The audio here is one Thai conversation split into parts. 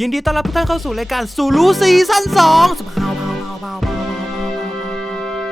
ยินดีต้อนรับทุกท่านเข้าสู่รายการสู่รู้ซีซั่นสองสพาวพาวพาวพาวพาว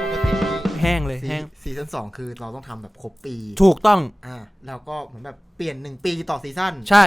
ปกติมีแห้งเลยซีแห้งซีซั่นสองคือเราต้องทำแบบครบปีถูกต้องอ่าเราก็เหมือนแบบเปลี่ยนหนึ่งปีต่อซีซั่นใช่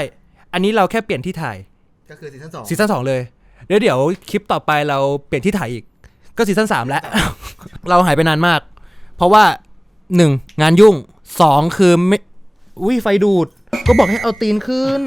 อันนี้เราแค่เปลี่ยนที่ถ่ายก็คือซีซั่นสองซีซั่นสองเลยเดี๋ยวเดี๋ยวคลิปต่อไปเราเปลี่ยนที่ถ่ายอีก ก็ซีซั่นสามแล้ว เราหายไปนานมาก เพราะว่าหนึ่งงานยุ่งสองคือไม่อุ้ยไฟดูด ก็บอกให้เอาตีนขึ้น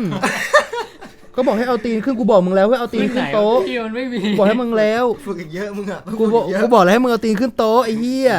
ก็บอกให้เอาตีนขึ้นกูบอกมึงแล้วว่าเอาตีนขึ้นโต๊ะที่มันไม่มีบอกให้มึงแล้วฝึกอีกเยอะมึงอะกูบอกฝึกเยอะกูบอกแล้วให้มึงเอาตีนขึ้นโต๊ะไอ้เหี้ย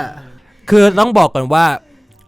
คือต้องบอกก่อนว่า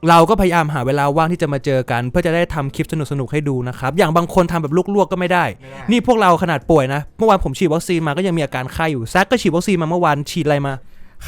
เราก็พยายามหาเวลาว่างที่จะมาเจอกัน เพื่อจะได้ทำคลิปสนุกๆให้ดูนะครับ อย่างบางคนทำแบบลวกๆก็ไม่ได้ไม่ได้ นี่พวกเราขนาดป่วยนะ เมื่อวานผมฉีดวัคซีนมาก็ยังมีอาการไข้อยู่แซกก็ฉีดวัคซีนมาเมื่อวานฉีดอะไรมา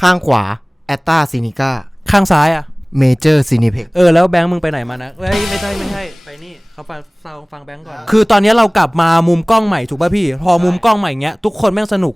ข้างขวาแอตตาซินิก้าข้างซ้ายอะ เมเจอร์ซินิเพ็กเออแล้วแบงค์มึงไปไหนมานะเฮ้ยไม่ใช่ไม่ใช่ไปนี่เขาฟังฟังฟังแบงค์ก่อน คือตอนนี้เรากลับมามุมกล้องใหม่ถูกป่ะพี่ พอมุมกล้องใหม่อย่างเงี้ยทุกคนแม่งสนุก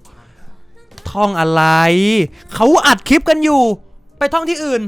ท่องอะไร เขาอัดคลิปกันอยู่ ไปท่องที่อื่น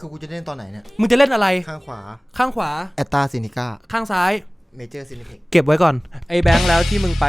คือกูจะเล่นตอนไหนเนี่ย มึงจะเล่นอะไร ข้างขวา ข้างขวาแอตตาซินิก้าข้างซ้ายเมเจอร์ซินิเพ็กเก็บไว้ก่อน ไอ้แบงค์แล้วที่มึงไป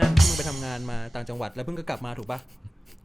นั่นที่มึงไปทำงานมาต่างจังหวัดแล้วเพิ่งก็กลับมาถูกปะ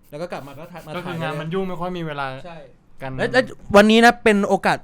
แล้วก็กลับมาก็ถ่ายมาก็คืถ่าอยงานมันยุ่งไม่ค่อยมีเวลา ใช่ กันแล้วแล้ววันนี้นะเป็นโอกาส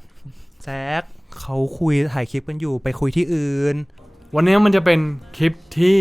แซกเขาคุยถ่ายคลิปกันอยู่ไปคุยที่อื่น วันนี้มันจะเป็นคลิปที่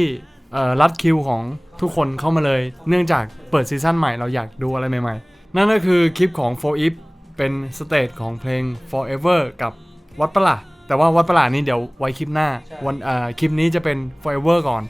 เอ่อรัดคิวของทุกคนเข้ามาเลย เนื่องจากเปิดซีซั่นใหม่เราอยากดูอะไรใหม่ๆ นั่นก็คือคลิปของ For If เป็นสเตจของเพลง Forever กับวัดประหลาดแต่ว่าวัดประหลาดนี้เดี๋ยวไว้คลิปหน้าใช่วันเอ่อคลิปนี้จะเป็น Forever ก่อน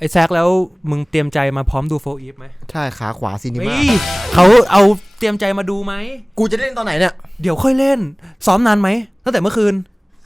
ไอ้แซกแล้วมึงเตรียมใจมาพร้อมดูโฟอีฟไหมใช่ขาขวาซินิเฮ้มายเขาเอาเตรียมใจมาดูไหม กูจะเล่นตอนไหนเนี่ย เดี๋ยวค่อยเล่น ซ้อมนานไหมตั้งแต่เมื่อคืน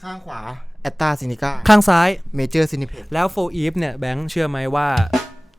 ข้างขวาแอตตาซินิก้าข้างซ้ายเมเจอร์ซินิเพ็กแล้วโฟอีฟเนี่ยแบงค์เชื่อไหมว่า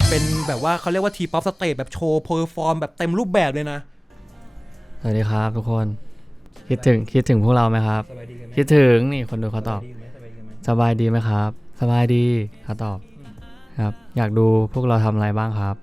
เป็นแบบว่าเขาเรียกว่าทีป๊อปสเตจแบบโชว์เพอร์ฟอร์มแบบเต็มรูปแบบเลยนะ สวัสดีครับทุกคน คิดถึงคิดถึงพวกเราไหมครับสบายดีกันไหมคิดถึงนี่คนดูเขาตอบ สบายดีไหมสบายดีกันไหมสบายดีไหมครับ สบายดีเขาตอบ ครับ อยากดูพวกเราทำอะไรบ้างครับ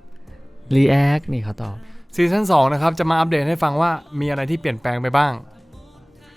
รีแอคนี่เขาตอบซีซั่น2นะครับ จะมาอัปเดตให้ฟังว่ามีอะไรที่เปลี่ยนแปลงไปบ้าง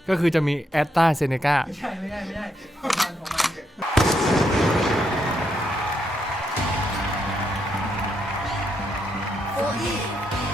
ก็คือจะมีแอตตาเซเนกาไม่ใช่ไม่ได้ไม่ได้ Young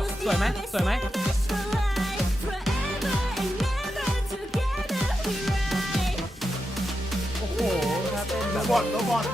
สวย rules, สวยไหมสวยไหม Just for life, forever and never. Together we ride. โอ้โหถ้าเต้นแบบบอลตัวบอล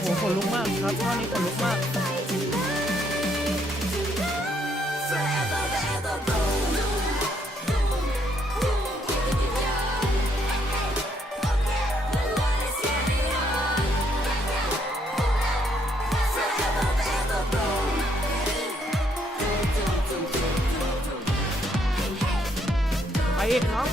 โอ้โหขนลุกมากครับท่อนี้ขนลุกมาก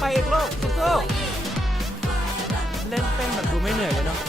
ไปอีกลูกสู้ๆเล่นเต้นแบบดูไม่เหนื่อยเลยเนาะ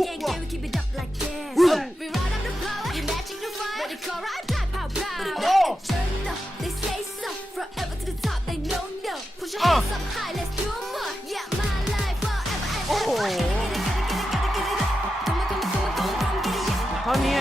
Get it,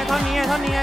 ท่านี้ไงท่านนี้ไง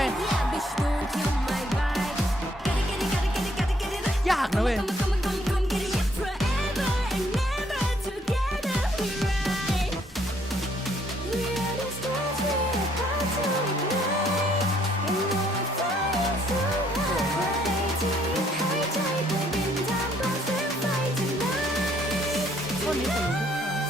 ยากนะเว้ย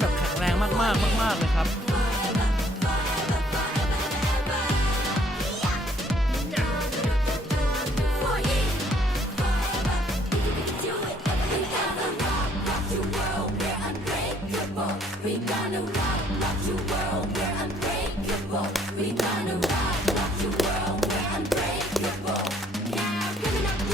แบบแข็งแรงมากๆมาก ๆเลยครับ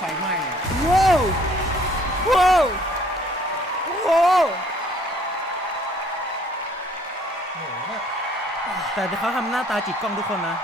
ไฟไหม้เนี่ยว้าวว้าวโอ้แต่เขาทำหน้าตาจิกกล้องทุกคนนะ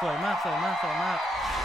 สวยมากสวยมากสวยมาก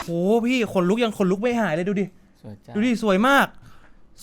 โหพี่ขนลุกยังขนลุกไม่หายเลยดูดิ สวยจ้าดูดิสวยมาก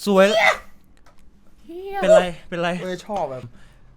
สวย เป็นไรเป็นไร เออชอบแบบ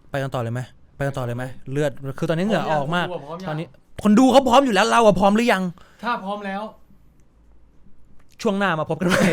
ไปกันต่อเลยไหมไปกันต่อเลยไหมเลือดคือตอนนี้เหงื่อออกมากพร้อมยังตอนนี้ คนดูเขาพร้อมอยู่แล้วเราอะพร้อมหรือยัง ถ้าพร้อมแล้ว ช่วงหน้ามาพบกันใหม่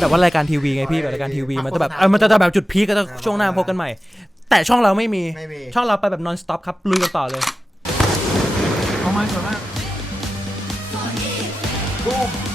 แบบว่ารายการทีวีไงพี่แบบรายการทีวีมันจะแบบเออมันจะแบบจุดพีคก็จะช่วงหน้าพบกันใหม่ แต่ช่องเราไม่มี ไม่มี ช่องเราไปแบบ non stop ครับลุยกันต่อเลย เอาไม้สวยมาก Young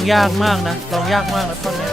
องยากมากนะร้องยากมากนะท่อนนี้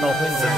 โตขึ้นเลย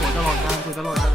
สวยตลอดการสวยตลอดการ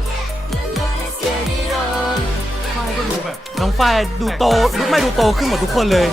ไฟก็ดูแบบน้องฝ้ายดูโตดูไม่ดูโตขึ้นหมดทุกคนเลย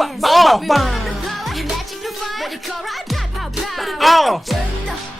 pow, pow. Oh.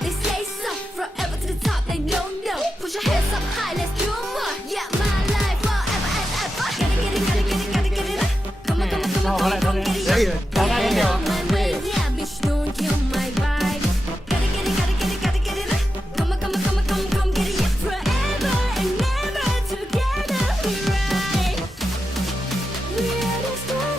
They say so, forever to the top, they know no. Push your hands up high, let's do more. Yeah, my life forever and ever. Get it, get it, get it, get it, get it, get it. Come on, come on, come on, come on,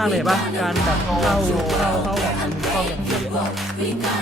มากเลยป่ะการแบบเข้าเข้าเข้าแบบมุมกล้องอย่างเดียว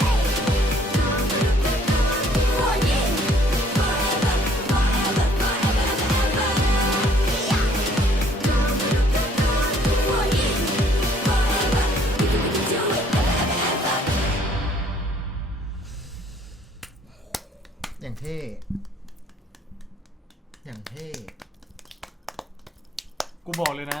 บอกเลยนะ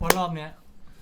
ว่ารอบเนี้ย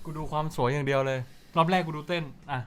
กูดูความสวยอย่างเดียวเลย รอบแรกกูดูเต้น อะ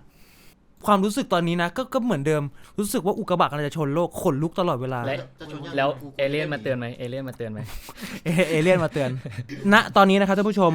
ความรู้สึกตอนนี้นะก็ก็เหมือนเดิมรู้สึกว่าอุกกาบาตกำลังจะชนโลกขนลุกตลอดเวลา และ จะชนยังแล้วกูกูเอเลี่ยนมาเตือนไหมเอเลี่ยนมาเตือนไหม เอเอเลี่ยนมาเตือน ณ ตอนนี้นะครับท่านผู้ชม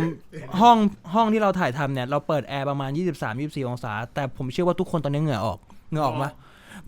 ห้องห้องที่เราถ่ายทำเนี่ย เราเปิดแอร์ประมาณ 23-24 องศา แต่ผมเชื่อว่าทุกคนตอนนี้เหงื่อออก เหงื่อออกมา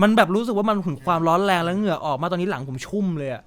มันแบบรู้สึกว่ามันถึงความร้อนแรงแล้วเหงื่อออกมาตอนนี้หลังผมชุ่มเลยอะ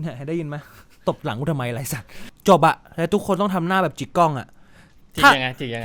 เนี่ยได้ยินไหม ตบหลังกูทำไมไรสัตว์จบอะแล้วทุกคนต้องทำหน้าแบบจิกกล้องอะจิกถ้า ยังไงจิกยังไง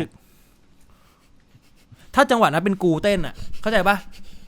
ถ้าจังหวะนั้นเป็นกูเต้นอะเข้าใจปะ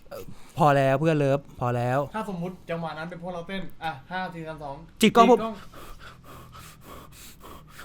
เอ่อพอแล้วเพื่อนเลิฟพอแล้ว ถ้าสมมุติจังหวะนั้นเป็นพวกเราเต้น อะห้าสี่สามสองจิกกล้องปุ๊บ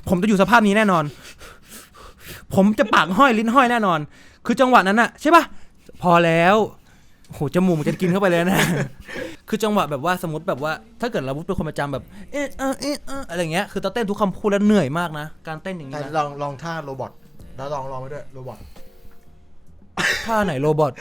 ผมจะอยู่สภาพนี้แน่นอน ผมจะปากห้อยลิ้นห้อยแน่นอน คือจังหวะนั้นอะใช่ปะพอแล้วโหจมูกมันจะกินเข้าไปเลยนะ คือจังหวะแบบว่าสมมติแบบว่า ถ้าเกิดเราเป็นคนประจำแบบเอ๊ะเอะเอ๊ะเอะอะไรเงี้ยคือตอนเต้นทุกคำพูดแล้วเหนื่อยมากนะ การเต้นอย่างนี้แต่นะลองลองท่าโรบอทแล้วลองลองไปด้วยโรบอทท่าไหนโรบอท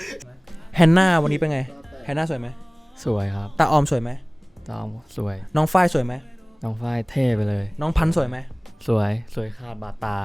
แฮนนาวันนี้เป็นไงแฮนนาสวยไหมสวยครับตาออมสวยไหมตอมสวย น้องฝ้ายสวยไหมน้องฝ้ายเท่ไปเลย น้องพันธุ์สวยไหมสวย สวยขาดบาดตา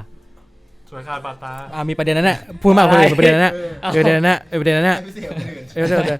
สวยขาดบาดตา อ่ามีประเด็นนั้นแหละพูดมากคนอื่นมีประเด็นนั้นแหละมีประเด็นนั้นแหละมีประเด็นนั้นแหละ ไม่เสียคนอื่นเดี๋ยวเดี๋ยวเดี๋ย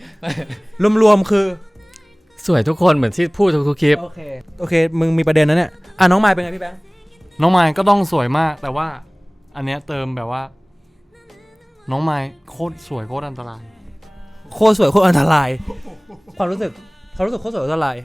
วรวมๆคือ สวยทุกคนเหมือนที่พูดทุกๆคลิป โอเคโอเค มึงมีประเด็นนั้นเนี่ยอะน้องไมายเป็นไงพี่แบงค์น้องไม้ก็ต้องสวยมากแต่ว่า อันเนี้ยเติมแบบว่า น้องไม้โคตรสวยโคตรอันตราย โคตรสวยโคตรอันตราย ความรู้สึกความรู้สึกโคตรสวยอันตราย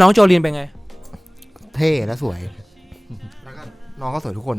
น้องโจลีนเป็นไงเท่และสวย แล้วก็น้องก็สวยทุกคน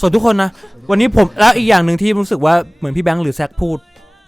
สวยทุกคนนะวันนี้ผมแล้วอีกอย่างหนึ่งที่รู้สึกว่าเหมือนพี่แบงค์หรือแซคพูด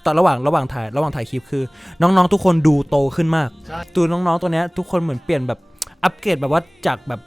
ตอนระหว่างระหว่างถ่ายระหว่างถ่ายคลิปคือ น้องๆ ทุกคนดูโตขึ้นมากใช่ตัวน้องๆตัวเนี้ยทุกคนเหมือนเปลี่ยนแบบอัปเกรดแบบว่าจากแบบ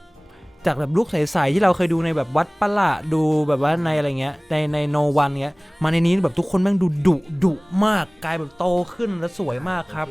จากแบบลูกใสๆที่เราเคยดูในแบบวัดปะละดูแบบว่าในอะไรเงี้ยในในโนวันเงี้ยมาในนี้แบบทุกคนแม่งดูดุดุมากกลายแบบโตขึ้นและสวยมากครับ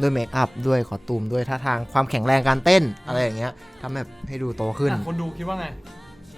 ด้วยเมคอัพด้วยคอสตูมด้วยท่าทางความแข็งแรงการเต้นอะไรอย่างเงี้ยทำแบบให้ดูโตขึ้น อะคนดูคิดว่าไง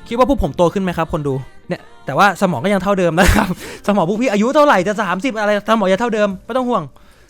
คิดว่าพวกผมโตขึ้นไหมครับ คนดูเนี่ยแต่ว่าสมองก็ยังเท่าเดิมนะครับ สมองพวกพี่อายุเท่าไหร่จะ 30 อะไรสมองยังเท่าเดิมไม่ต้องห่วง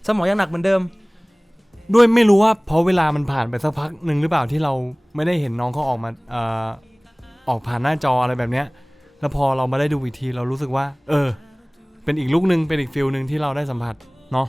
สมองยังหนักเหมือนเดิม ด้วยไม่รู้ว่าเพราะเวลามันผ่านไปสักพักหนึ่งหรือเปล่าที่เราไม่ได้เห็นน้องเขาออกมาเอ่อออกผ่านหน้าจออะไรแบบเนี้ย แล้วพอเรามาได้ดูอีกทีเรารู้สึกว่า เออ เป็นอีกลุกหนึ่งเป็นอีกฟิลหนึ่งที่เราได้สัมผัสเนาะ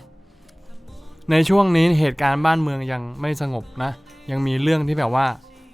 ในช่วงนี้เหตุการณ์บ้านเมืองยังไม่สงบนะ ยังมีเรื่องที่แบบว่า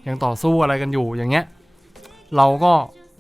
ยังต่อสู้อะไรกันอยู่อย่างเงี้ย เราก็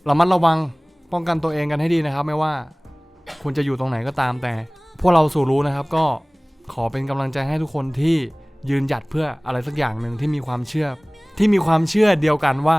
ระมัดระวังป้องกันตัวเองกันให้ดีนะครับ ไม่ว่าคุณจะอยู่ตรงไหนก็ตามแต่ พวกเราสู่รู้นะครับก็ขอเป็นกำลังใจให้ทุกคนที่ยืนหยัดเพื่ออะไรสักอย่างหนึ่งที่มีความเชื่อ ที่มีความเชื่อเดียวกันว่า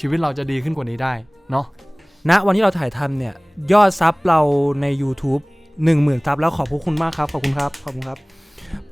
ชีวิตเราจะดีขึ้นกว่านี้ได้เนาะณวันที่เราถ่ายทำเนี่ยยอดซับเราใน YouTube 1 0,000ซับแล้วขอบพระคุณมากครับ ขอบคุณครับ ขอบคุณครับ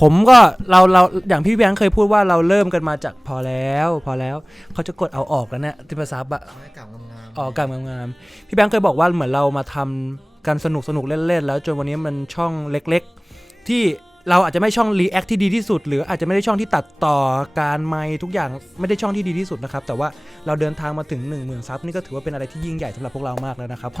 ผมก็เราเราอย่างพี่แบงค์เคยพูดว่าเราเริ่มกันมาจากพอแล้ว พอแล้วเขาจะกดเอาออกแล้วเนี่ยที่ภาษาบะให้กลับงามๆออกกำงามๆพี่แบงค์เคยบอกว่าเหมือนเรามาทำกันสนุกสนุกๆเล่นๆ แล้วจนวันนี้มันช่องเล็กๆ ที่เราอาจจะไม่ช่องรีแอคที่ดีที่สุด หรืออาจจะไม่ได้ช่องที่ตัดต่อการไมค์ทุกอย่างไม่ได้ช่องที่ดีที่สุดนะครับแต่ว่าเราเดินทางมาถึง 1 0,000ซับนี่ก็ถือว่าเป็นอะไรที่ยิ่งใหญ่สำหรับพวกเรามากแล้วนะครับข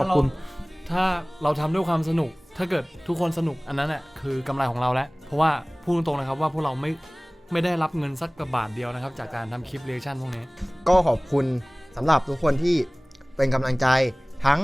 อบคุณ ถ้าเราทำด้วยความสนุก ถ้าเกิดทุกคนสนุกอันนั้นแหละคือกำไรของเราแล้ว เพราะว่าพูดตรงๆนะครับว่าพวกเราไม่ไม่ได้รับเงินสักกระบาทเดียวนะครับ จากการทำคลิปเรีแอคชั่นพวกนี้ ก็ขอบคุณสำหรับทุกคนที่เป็นกำลังใจทั้ง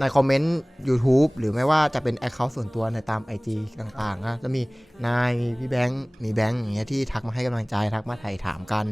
ในคอมเมนต์ YouTube หรือไม่ว่าจะเป็น Account ส่วนตัวในตาม IG ต่างๆนะแล้วมีนายมีพี่แบงค์มีแบงค์อย่างเงี้ยที่ทักมาให้กำลังใจทักมาถ่ายถามกัน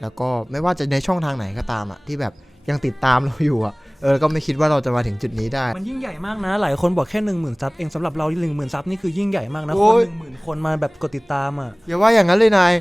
แล้วก็ไม่ว่าจะในช่องทางไหนก็ตามอะที่แบบยังติดตามเราอยู่อะ เออก็ไม่คิดว่าเราจะมาถึงจุดนี้ได้ มันยิ่งใหญ่มากนะ หลายคนบอกแค่1 0,000ซับเองสำหรับเราที่หนึ่งหมื่นซับนี่คือยิ่งใหญ่มากนะโอ้คนย หนึ่งหมื่นคนมาแบบกดติดตามอะ อย่าว่าอย่างนั้นเลยนาย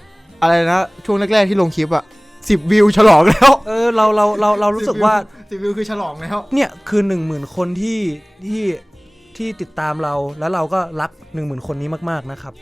อะไรนะ ช่วงแรกๆที่ลงคลิปอะสิบวิวฉลองแล้วเออเราเราเราเรารู้สึกว่า สิบวิวคือฉลองแล้ว เนี่ยคือหนึ่งหมื่นคนที่ที่ที่ติดตามเราแล้วเราก็รักหนึ่งหมื่นคนนี้มากๆนะครับ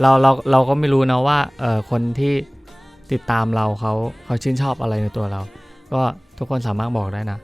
เราเราเราก็ไม่รู้นะว่าเอ่อคนที่ติดตามเราเขาเขาชื่นชอบอะไรในตัวเรา ก็ทุกคนสามารถบอกได้นะ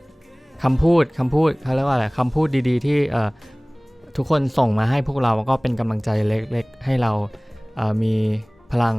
คำพูดคำพูดเขาเรียกว่าอะไรคำพูดดีๆ ที่เอ่อทุกคนส่งมาให้พวกเราก็เป็นกำลังใจเล็กๆ ให้เราเอ่อมีพลัง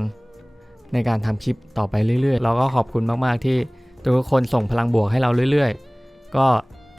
ในการทำคลิปต่อไปเรื่อยๆ เราก็ขอบคุณมากๆที่ทุกคนส่งพลังบวกให้เราเรื่อยๆ ก็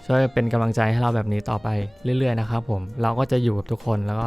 ช่วยเป็นกำลังใจให้เราแบบนี้ต่อไปเรื่อยๆนะครับผมเราก็จะอยู่กับทุกคนแล้วก็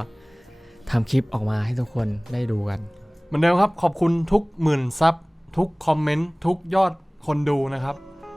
ทำคลิปออกมาให้ทุกคนได้ดูกัน เหมือนเดิมครับขอบคุณทุกหมื่นซับทุกคอมเมนต์ทุกยอดคนดูนะครับ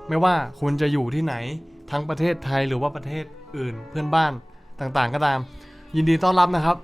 ไม่ว่าคุณจะอยู่ที่ไหน ทั้งประเทศไทยหรือว่าประเทศอื่นเพื่อนบ้านต่างๆ ก็ตาม ยินดีต้อนรับนะครับ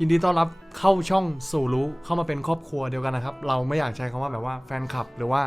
ยินดีต้อนรับเข้าช่องสู่รู้เข้ามาเป็นครอบครัวเดียวกันนะครับ เราไม่อยากใช้คำว่าแบบว่าแฟนคลับหรือว่า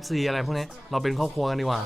FC อะไรพวกนี้เราเป็นครอบครัวกันดีกว่า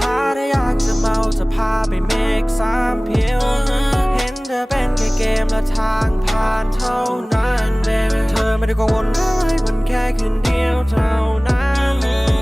ถ้าได้อยากจะเมาจะพาไปเมกสามเพียวเห็นเธอเป็นแค่เกมและทางผ่านเท่านั้น baby เธอไม่ได้กังวลอะไรมันแค่คืนเดียวเท่านั้น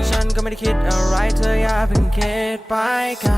ฉันก็ไม่ได้คิดอะไรเธออย่า เขตไปไกล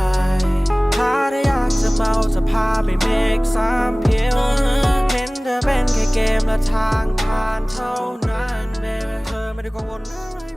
ถ้าได้อยากจะเมาจะพาไปเมกสามเพียวเห็นเธอเป็นแค่เกมและทางผ่านเท่านั้นเบเธอไม่ได้กังวลอะไร